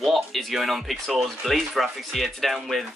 What is going on Pixels? Blaze Graphics here. Today I'm with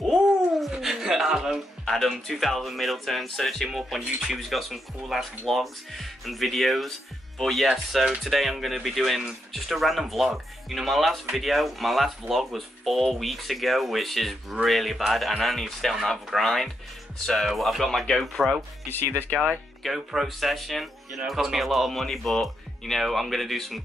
Ooh Adam. Adam 2000 Middleton. searching him up on YouTube. He's got some cool ass vlogs and videos. But yes, so today I'm going to be doing just a random vlog. You know, my last video, my last vlog was four weeks ago, which is really bad, and I need to stay on that grind. So I've got my GoPro. You see this guy? GoPro session. You know, cost me a lot of money, but you know, I'm gonna do some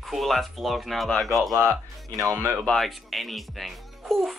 cool ass vlogs now that I got that. You know, on motorbikes, anything. Whew.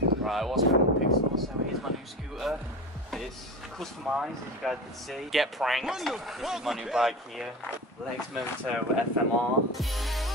Right, what's going on, Pixel? So here's my new scooter. It's customized, as you guys can see. Get pranked. This is my new bike here. Lexmoto FMR.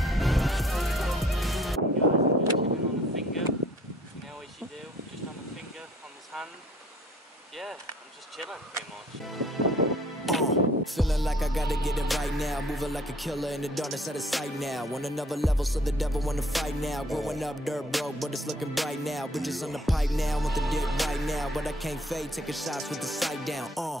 Feeling like I gotta get it right now. Moving like a killer in the darkness out of sight now. On another level, so the devil wanna fight now. Growing up dirt broke, but it's looking bright now. Bridges on the pipe now, want the dick right now. But I can't fade, taking shots with the sight down. Uh.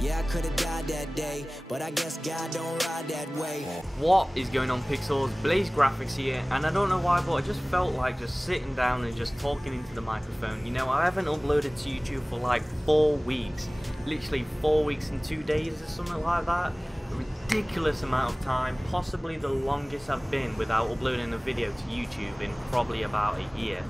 Yeah, I could've died that day, but I guess God don't ride that way. What is going on Pixels? Blaze Graphics here, and I don't know why, but I just felt like just sitting down and just talking into the microphone. You know, I haven't uploaded to YouTube for like four weeks. Literally four weeks and two days or something like that. A ridiculous amount of time, possibly the longest I've been without uploading a video to YouTube in probably about a year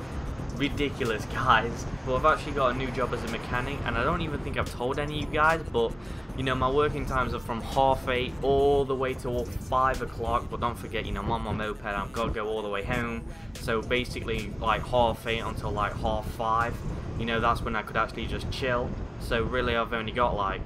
ridiculous, guys. Well, I've actually got a new job as a mechanic, and I don't even think I've told any of you guys, but, you know, my working times are from half eight all the way till five o'clock, but don't forget, you know, I'm on my moped, I've got to go all the way home, so basically, like, half eight until, like, half five, you know, that's when I could actually just chill, so really, I've only got, like,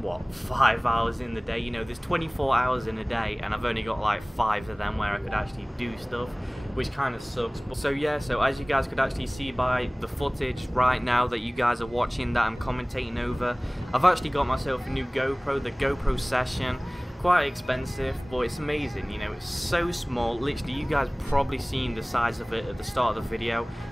what five hours in the day? You know there's 24 hours in a day and I've only got like five of them where I could actually do stuff which kind of sucks. But, so yeah so as you guys could actually see by the footage right now that you guys are watching that I'm commentating over I've actually got myself a new GoPro the GoPro Session. Quite expensive but it's amazing you know it's so small. Literally you guys probably seen the size of it at the start of the video.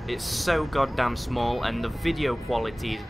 It's so goddamn small and the video quality is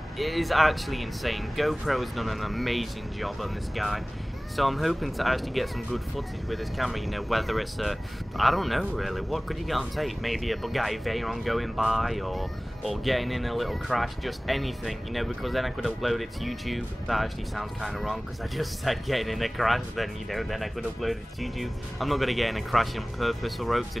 it is actually insane. GoPro has done an amazing job on this guy. So I'm hoping to actually get some good footage with this camera, you know, whether it's a, I don't know really, what could you get on tape? Maybe a Bugatti Veyron going by or or getting in a little crash, just anything, you know, because then I could upload it to YouTube. That actually sounds kind of wrong because I just said getting in a crash, then, you know, then I could upload it to YouTube. I'm not going to get in a crash on purpose or hope to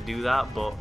do that, but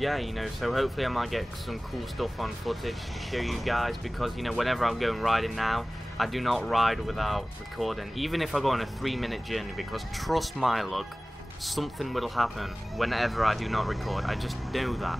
yeah, you know, so hopefully I might get some cool stuff on footage to show you guys because, you know, whenever I'm going riding now, I do not ride without recording, even if I go on a three minute journey because trust my luck, something will happen whenever I do not record. I just know that.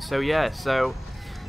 So yeah, so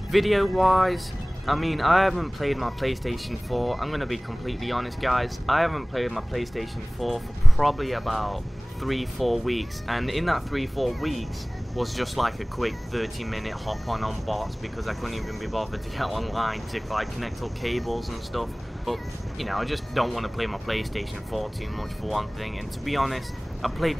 video wise, I mean, I haven't played my PlayStation 4. I'm going to be completely honest, guys. I haven't played my PlayStation 4 for probably about 3-4 weeks. And in that 3-4 weeks, was just like a quick 30 minute hop on on bots because I couldn't even be bothered to get online to like connect up cables and stuff. But you know I just don't want to play my PlayStation 4 too much for one thing. And to be honest I've played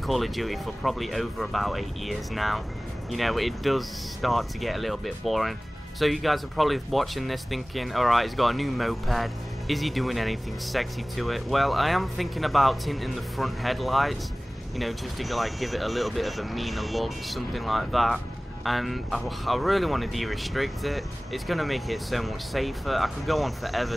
Call of Duty for probably over about 8 years now. You know it does start to get a little bit boring. So you guys are probably watching this thinking alright he's got a new moped. Is he doing anything sexy to it? Well I am thinking about tinting the front headlights you know, just to like give it a little bit of a meaner look, something like that. And I, I really want to de-restrict it. It's going to make it so much safer. I could go on forever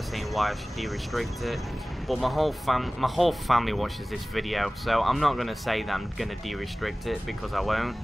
saying why I should de-restrict it, but my whole fam my whole family watches this video, so I'm not going to say that I'm going to de-restrict it because I won't.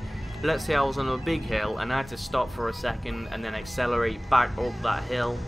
Let's say I was on a big hill and I had to stop for a second and then accelerate back up that hill.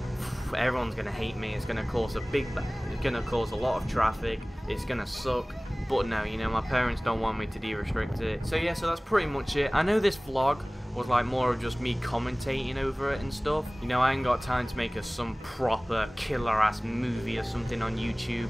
Everyone's going to hate me. It's going to cause a big, it's going to cause a lot of traffic. It's going to suck but now, you know, my parents don't want me to de-restrict it. So yeah, so that's pretty much it. I know this vlog was like more of just me commentating over it and stuff. You know, I ain't got time to make a some proper killer ass movie or something on YouTube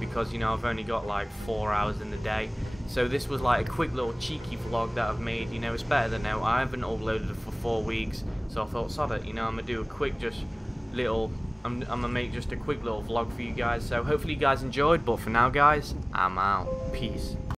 because you know I've only got like four hours in the day. So this was like a quick little cheeky vlog that I've made, you know, it's better than now. I haven't uploaded it for four weeks, so I thought sod it, you know, I'm gonna do a quick just little I'm, I'm gonna make just a quick little vlog for you guys. So hopefully you guys enjoyed. But for now, guys, I'm out. Peace.